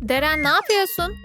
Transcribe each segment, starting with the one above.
Deren ne yapıyorsun?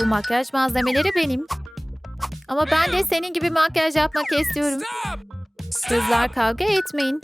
Bu makyaj malzemeleri benim. Ama ben de senin gibi makyaj yapmak istiyorum. Kızlar kavga etmeyin.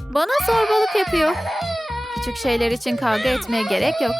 Bana zorbalık yapıyor. Küçük şeyler için kavga etmeye gerek yok.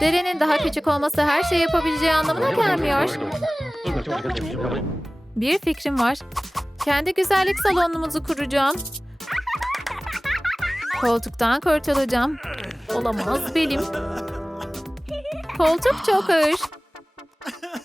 Deren'in daha küçük olması her şeyi yapabileceği anlamına gelmiyor. Bir fikrim var. Kendi güzellik salonumuzu kuracağım. Koltuktan kurtulacağım. Olamaz belim. Koltuk çok ağır.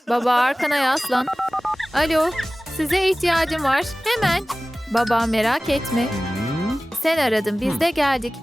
Baba arkana yaslan. Alo, size ihtiyacım var. Hemen. Baba merak etme. Sen aradın, biz de geldik.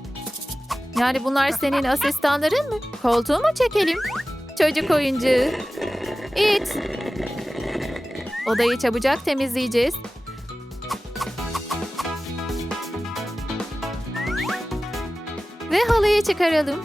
Yani bunlar senin asistanların mı? Koltuğu mu çekelim? Çocuk oyuncağı. İt. Odayı çabucak temizleyeceğiz. Halıyı çıkaralım.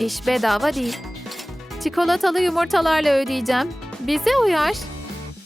İş bedava değil. Çikolatalı yumurtalarla ödeyeceğim. Bize uyar.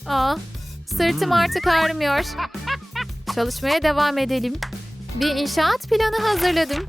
Aa, sırtım artık ağrımıyor. Çalışmaya devam edelim. Bir inşaat planı hazırladım.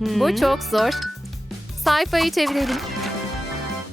Bu çok zor. Sayfayı çevirelim.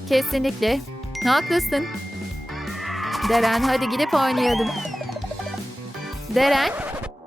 Kesinlikle. Haklısın. Deren hadi gidip oynayalım. Deren,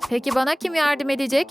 peki bana kim yardım edecek?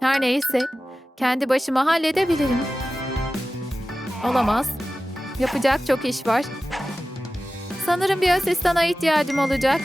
Her neyse, kendi başıma halledebilirim. Olamaz. Yapacak çok iş var. Sanırım bir asistana ihtiyacım olacak.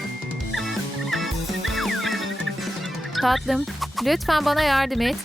Tatlım, lütfen bana yardım et.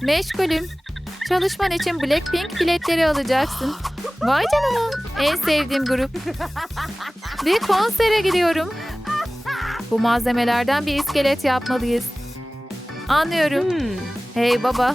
Meşgulüm. Çalışman için Blackpink biletleri alacaksın. Vay canına. En sevdiğim grup. Bir konsere gidiyorum. Bu malzemelerden bir iskelet yapmalıyız. Anlıyorum. Hey baba.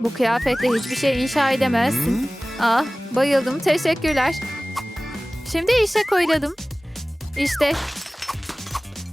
Bu kıyafetle hiçbir şey inşa edemezsin. Ah bayıldım teşekkürler. Şimdi işe koyulalım. İşte.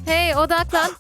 Hey odaklan.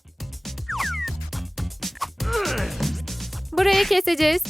Burayı keseceğiz.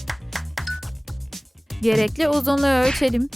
Gerekli uzunluğu ölçelim.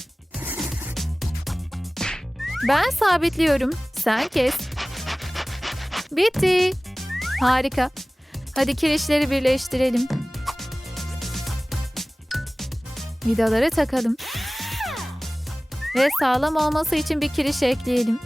Ben sabitliyorum. Sen kes. Bitti. Harika. Hadi kirişleri birleştirelim. Vidaları takalım. Ve sağlam olması için bir kiriş ekleyelim.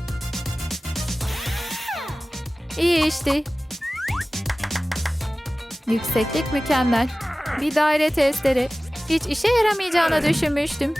İyi işte. Yükseklik mükemmel. Bir daire testere. Hiç işe yaramayacağını düşünmüştüm.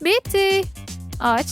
Bitti. Aç.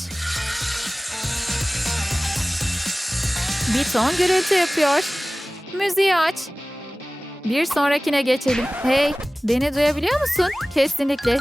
Bir ton gürültü yapıyor. Müziği aç. Bir sonrakine geçelim. Hey, beni duyabiliyor musun? Kesinlikle.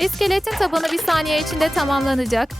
İskeletin tabanı bir saniye içinde tamamlanacak.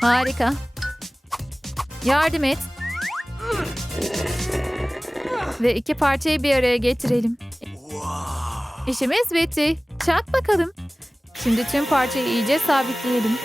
Harika. Yardım et. Ve iki parçayı bir araya getirelim. İşimiz bitti. Çak bakalım. Şimdi tüm parçayı iyice sabitleyelim.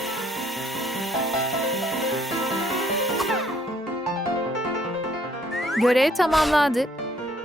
Görev tamamlandı.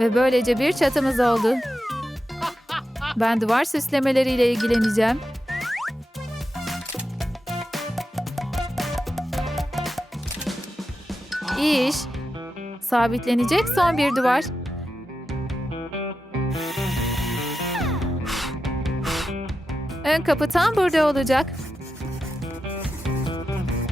Ve böylece bir çatımız oldu. Ben duvar süslemeleriyle ilgileneceğim. İyi iş. Sabitlenecek son bir duvar. Ön kapı tam burada olacak.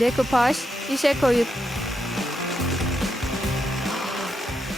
Dekupaj, işe koyup.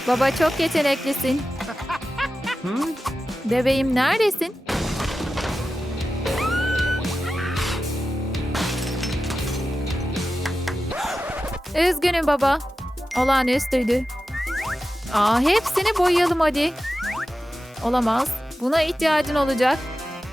Baba çok yeteneklisin. Bebeğim neredesin? Üzgünüm baba. Olağanüstüydü. Aa, hepsini boyayalım hadi. Olamaz. Buna ihtiyacın olacak.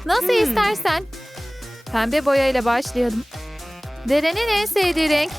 Nasıl istersen. Pembe boyayla başlayalım. Derenin en sevdiği renk.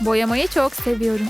Boyamayı çok seviyorum.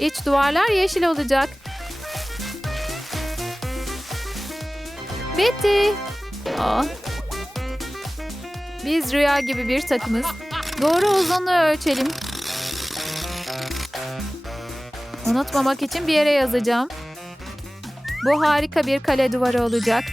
İç duvarlar yeşil olacak. Bitti. Aa. Biz rüya gibi bir takımız. Doğru uzunluğu ölçelim. Unutmamak için bir yere yazacağım. Bu harika bir kale duvarı olacak.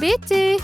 Bitti.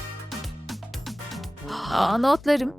Aa, notlarım.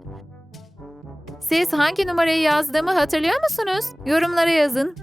Siz hangi numarayı yazdığımı hatırlıyor musunuz? Yorumlara yazın.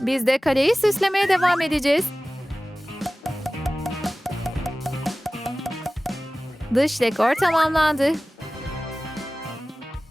Biz de kaleyi süslemeye devam edeceğiz. Dış dekor tamamlandı.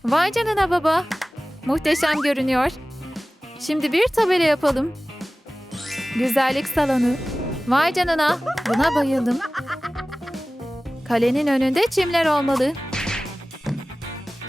Vay canına baba. Muhteşem görünüyor. Şimdi bir tabela yapalım. Güzellik salonu. Vay canına. Buna bayıldım. Kalenin önünde çimler olmalı.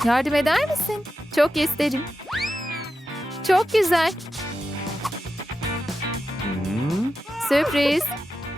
Yardım eder misin? Çok isterim. Çok güzel. Sürpriz.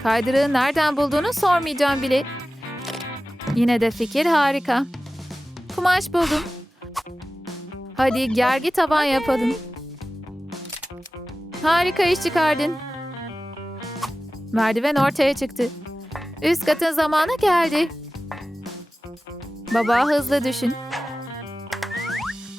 Kaydırığı nereden bulduğunu sormayacağım bile. Yine de fikir harika. Kumaş buldum. Hadi gergi taban yapalım. Harika iş çıkardın. Merdiven ortaya çıktı. Üst katın zamanı geldi. Baba hızlı düşün.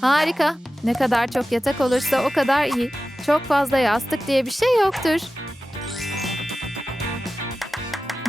Harika. Ne kadar çok yatak olursa o kadar iyi. Çok fazla yastık diye bir şey yoktur.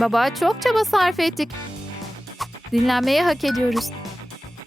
Baba çok çaba sarf ettik. Dinlenmeyi hak ediyoruz.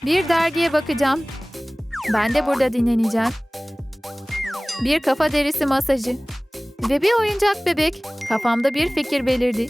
Bir dergiye bakacağım. Ben de burada dinleneceğim. Bir kafa derisi masajı. Ve bir oyuncak bebek. Kafamda bir fikir belirdi.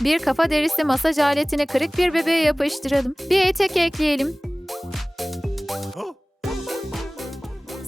Bir kafa derisi masaj aletini kırık bir bebeğe yapıştıralım. Bir etek ekleyelim.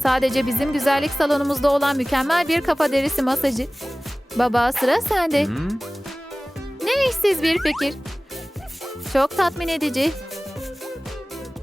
Sadece bizim güzellik salonumuzda olan mükemmel bir kafa derisi masajı. Baba sıra sende. Ne işsiz bir fikir. Çok tatmin edici.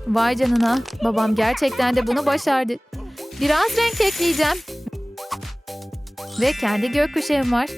Vay canına. Babam gerçekten de bunu başardı. Biraz renk ekleyeceğim. Ve kendi gökkuşağım var.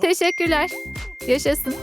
Teşekkürler. Yaşasın.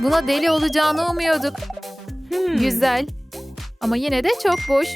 Buna deli olacağını umuyorduk. Güzel. Ama yine de çok boş.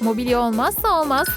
Mobilya olmazsa olmaz.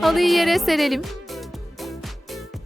Halıyı yere serelim.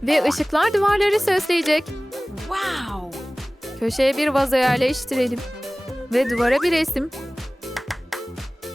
Ve ışıklar duvarları süsleyecek. Wow! Köşeye bir vazo yerleştirelim. Ve duvara bir resim.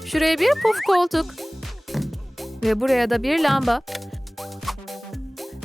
Şuraya bir puf koltuk. Ve buraya da bir lamba.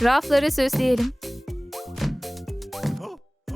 Rafları süsleyelim.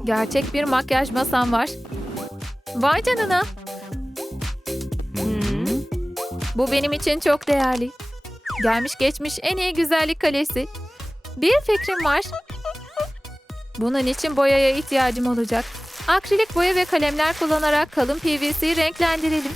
Gerçek bir makyaj masam var. Vay canına. Bu benim için çok değerli. Gelmiş geçmiş en iyi güzellik kalesi. Bir fikrim var. Bunun için boyaya ihtiyacım olacak. Akrilik boya ve kalemler kullanarak kalın PVC'yi renklendirelim.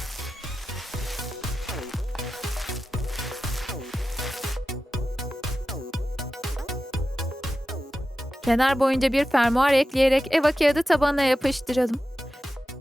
Kenar boyunca bir fermuar ekleyerek eva kağıdı tabanına yapıştıralım.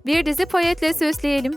Bir dizi payetle süsleyelim.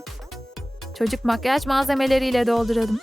Çocuk makyaj malzemeleriyle dolduralım.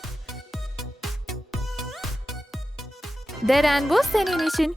Deren bu senin için.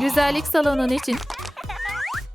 Güzellik salonun için.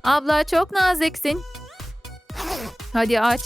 Abla çok naziksin. Hadi aç.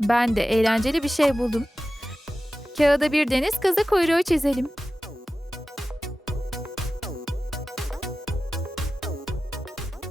Ben de eğlenceli bir şey buldum. Kağıda bir deniz kızı kuyruğu çizelim.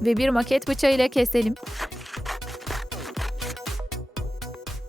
Ve bir maket bıçağıyla keselim.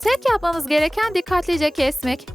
Tek yapmamız gereken dikkatlice kesmek.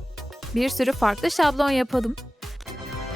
Bir sürü farklı şablon yapalım.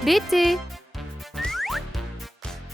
Bitti.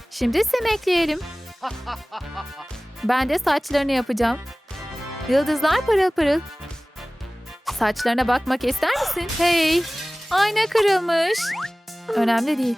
Şimdi sim ekleyelim. Ben de saçlarını yapacağım. Yıldızlar pırıl pırıl. Saçlarına bakmak ister misin? Hey! Ayna kırılmış. Önemli değil.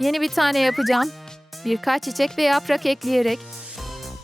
Yeni bir tane yapacağım. Birkaç çiçek ve yaprak ekleyerek.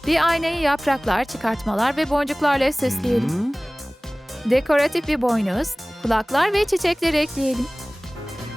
Bir aynayı yapraklar, çıkartmalar ve boncuklarla süsleyelim. Dekoratif bir boynuz, kulaklar ve çiçekleri ekleyelim.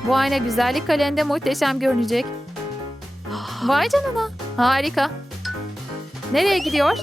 Bu ayna güzellik kaleminde muhteşem görünecek. Vay canına. Harika. Nereye gidiyor?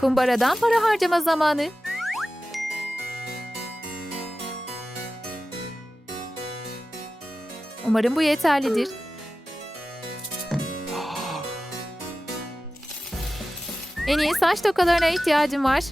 Kumbaradan para harcama zamanı. Umarım bu yeterlidir. En iyi saç tokalarına ihtiyacım var.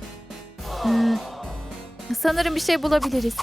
Hmm, sanırım bir şey bulabiliriz.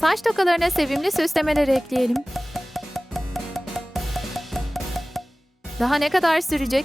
Saç tokalarına sevimli süslemeler ekleyelim. Daha ne kadar sürecek?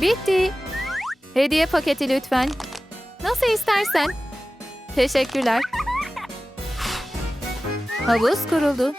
Bitti. Hediye paketi lütfen. Nasıl istersen. Teşekkürler. Havuz kuruldu.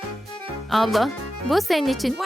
Abla, Bu senin için.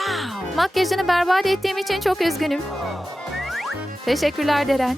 Makyajını berbat ettiğim için çok üzgünüm. Teşekkürler Deren.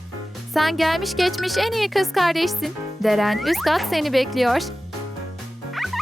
Sen gelmiş geçmiş en iyi kız kardeşsin. Deren üst kat seni bekliyor.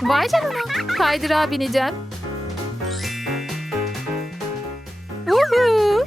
Vay canına. Kaydırağa bineceğim. Woohoo!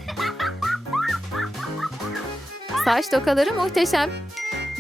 Saç tokaları muhteşem.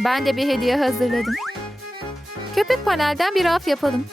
Ben de bir hediye hazırladım. Köpük panelden bir raf yapalım.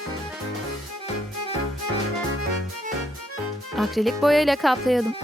Akrilik boyayla kaplayalım.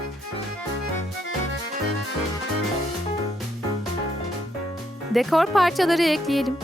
Dekor parçaları ekleyelim.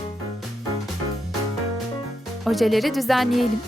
Ojeleri düzenleyelim.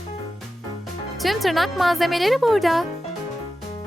Tüm tırnak malzemeleri burada.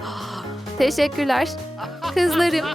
Teşekkürler. Kızlarım,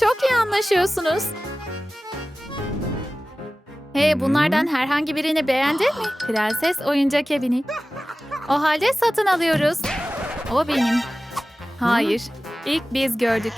çok iyi anlaşıyorsunuz. Hey, bunlardan herhangi birini beğendin mi? Prenses oyuncak evini. O halde satın alıyoruz. O benim. Hayır, ilk biz gördük.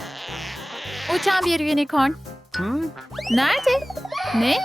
Uçan bir unicorn. Nerede? Ne?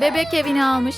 Bebek evini almış.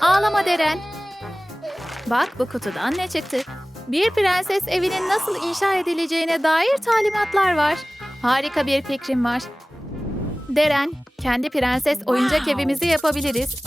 Ağlama Deren. Bak bu kutudan ne çıktı? Bir prenses evinin nasıl inşa edileceğine dair talimatlar var. Harika bir fikrim var. Deren, kendi prenses oyuncak evimizi yapabiliriz.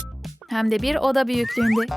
Hem de bir oda büyüklüğünde.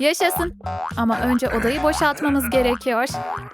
Yaşasın. Ama önce odayı boşaltmamız gerekiyor.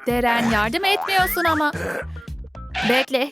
Deren yardım etmiyorsun ama. Bekle.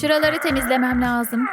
Şuraları temizlemem lazım.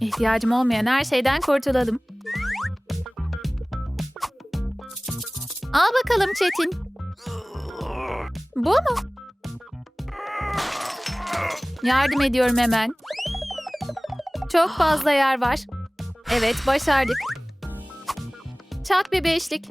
İhtiyacım olmayan her şeyden kurtulalım. Al bakalım Çetin. Bu mu? Yardım ediyorum hemen. Çok fazla yer var. Evet başardık. Çak bir beşlik.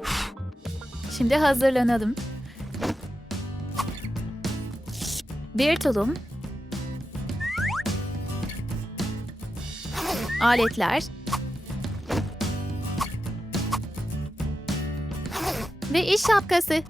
Şimdi hazırlanalım. Bir tulum. Aletler. Ve iş şapkası.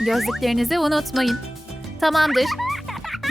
Gözlüklerinizi unutmayın. Tamamdır.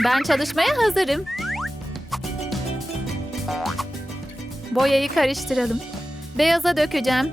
Ben çalışmaya hazırım. Boyayı karıştıralım. Beyaza dökeceğim.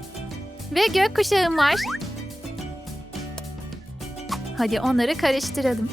Ve gökkuşağım var. Hadi onları karıştıralım.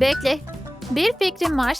Bekle. Bir fikrim var.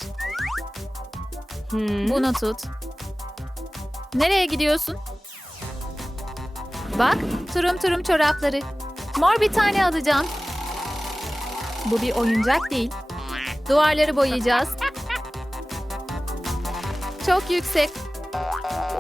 Bunu tut. Nereye gidiyorsun? Bak, turum turum çorapları. Mor bir tane alacağım. Bu bir oyuncak değil. Duvarları boyayacağız. Çok yüksek.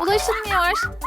Ulaşılmıyor.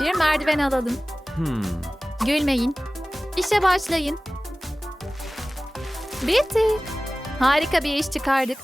Bir merdiven alalım. Gülmeyin. İşe başlayın. Bitti. Harika bir iş çıkardık.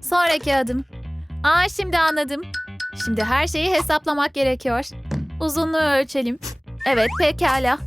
Sonraki adım. Aa şimdi anladım. Şimdi her şeyi hesaplamak gerekiyor. Uzunluğu ölçelim. Evet pekala.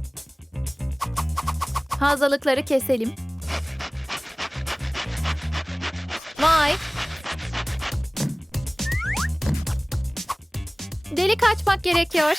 Fazlalıkları keselim. Vay. Delik açmak gerekiyor.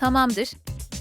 Tamamdır.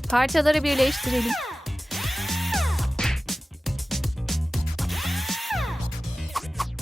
Parçaları birleştirelim.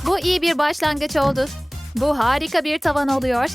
Bu iyi bir başlangıç oldu. Bu harika bir tavan oluyor.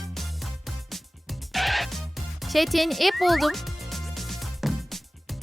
Çetin ip buldum.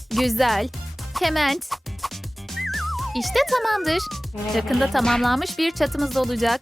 Güzel. Kement. İşte tamamdır. Yakında tamamlanmış bir çatımız olacak.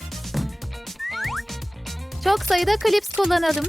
Çok sayıda klips kullanalım.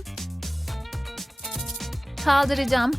Kaldıracağım.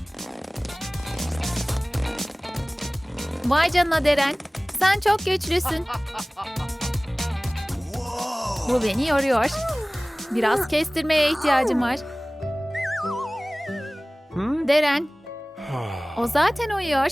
Vay canına Deren. Sen çok güçlüsün. Bu beni yoruyor. Biraz kestirmeye ihtiyacım var. Deren. O zaten uyuyor.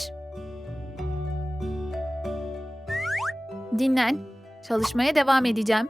Dinlen. Çalışmaya devam edeceğim.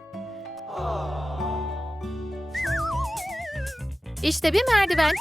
İşte bir merdiven.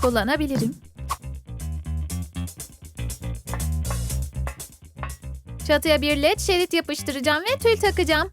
Kullanabilirim. Çatıya bir led şerit yapıştıracağım ve tül takacağım.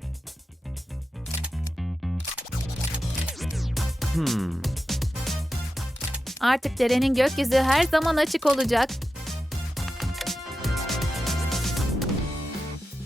Artık derenin gökyüzü her zaman açık olacak.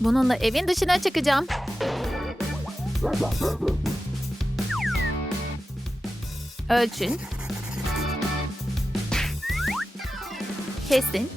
Bununla evin dışına çıkacağım. Ölçün. Kesin.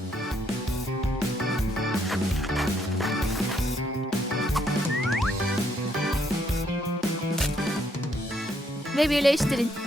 Ve birleştirin.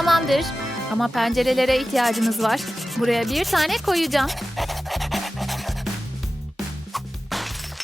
Tamamdır. Ama pencerelere ihtiyacımız var. Buraya bir tane koyacağım.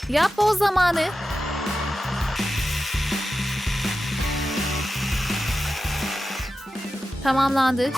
Yap o zamanı. Tamamlandı.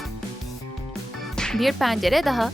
Bir pencere daha.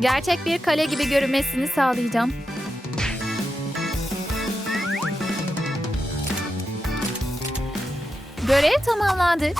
Gerçek bir kale gibi görünmesini sağlayacağım. Görev tamamlandı.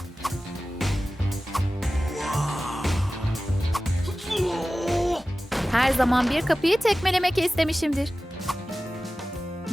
Her zaman bir kapıyı tekmelemek istemişimdir.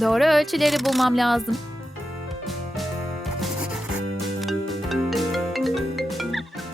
Doğru ölçüleri bulmam lazım.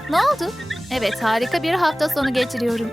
Ne oldu? Evet, harika bir hafta sonu geçiriyorum.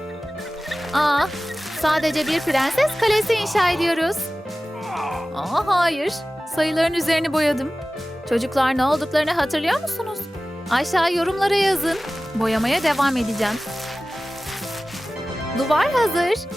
Aa, sadece bir prenses kalesi inşa ediyoruz. Aa, hayır. Sayıların üzerini boyadım. Çocuklar ne olduklarını hatırlıyor musunuz? Aşağı yorumlara yazın. Boyamaya devam edeceğim. Duvar hazır.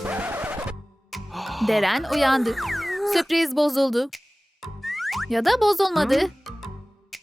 Deren uyandı. Sürpriz bozuldu. Ya da bozulmadı.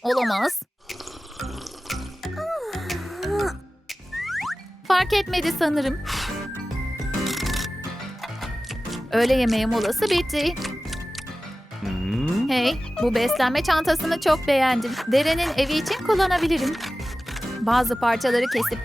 Olamaz. Fark etmedi sanırım. Öğle yemeği molası bitti. Hey, bu beslenme çantasını çok beğendim. Derenin evi için kullanabilirim. Bazı parçaları kesip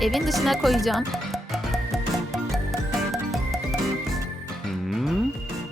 evin dışına koyacağım.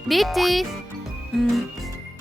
Bitti. Hmm,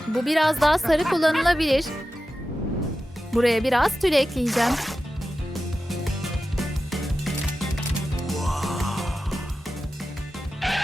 Bu biraz daha sarı kullanılabilir. Buraya biraz tül ekleyeceğim.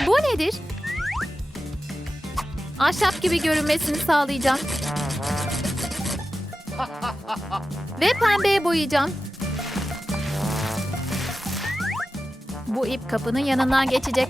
Bu nedir? Ahşap gibi görünmesini sağlayacağım. Ve pembeye boyayacağım. Bu ip kapının yanından geçecek.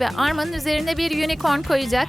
Ve armanın üzerine bir unicorn koyacak.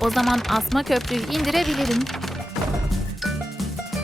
O zaman asma köprüyü indirebilirim.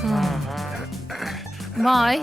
Hmm. Vay,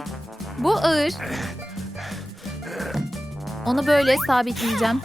bu ağır. Onu böyle sabitleyeceğim.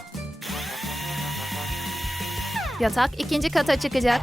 Yatak ikinci kata çıkacak.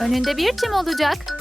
Önünde bir çim olacak.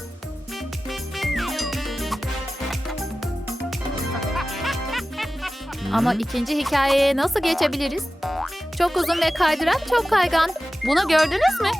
Ama ikinci hikayeye nasıl geçebiliriz? Çok uzun ve kaydırak çok kaygan. Bunu gördünüz mü?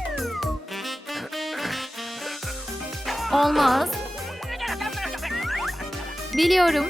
Olmaz. Biliyorum.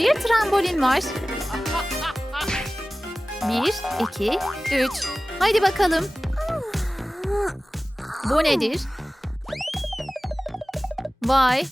Bir trambolin var. Bir, iki, üç. Haydi bakalım. Bu nedir? Vay,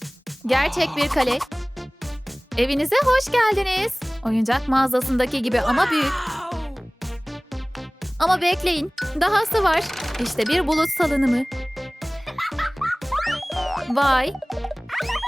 gerçek bir kale. Evinize hoş geldiniz. Oyuncak mağazasındaki gibi ama büyük. Ama bekleyin, dahası var. İşte bir bulut salınımı. Vay,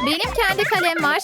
benim kendi kalem var.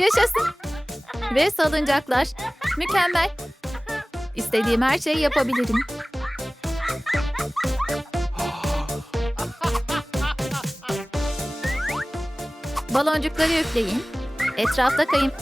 Yaşasın. Ve salıncaklar. Mükemmel. İstediğim her şeyi yapabilirim. Baloncukları üfleyin. Etrafta kayın.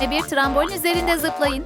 Ve bir trambolin üzerinde zıplayın.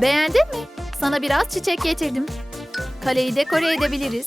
Beğendin mi? Sana biraz çiçek getirdim. Kaleyi dekore edebiliriz.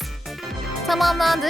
Tamamlandı.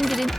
indirin.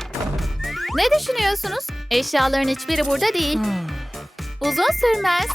Ne düşünüyorsunuz? Eşyaların hiçbiri burada değil. Hmm. Uzun sürmez.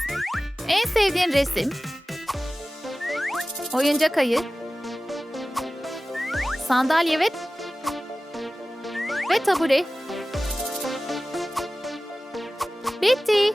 En sevdiğin resim. Oyuncak ayı. Sandalye ve... Ve tabure. Bitti.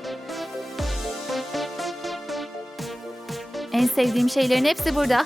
En sevdiğim şeylerin hepsi burada.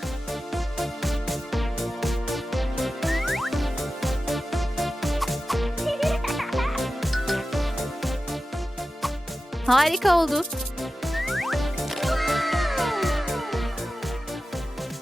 Harika oldu.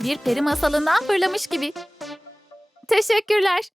Bir peri masalından fırlamış gibi. Teşekkürler.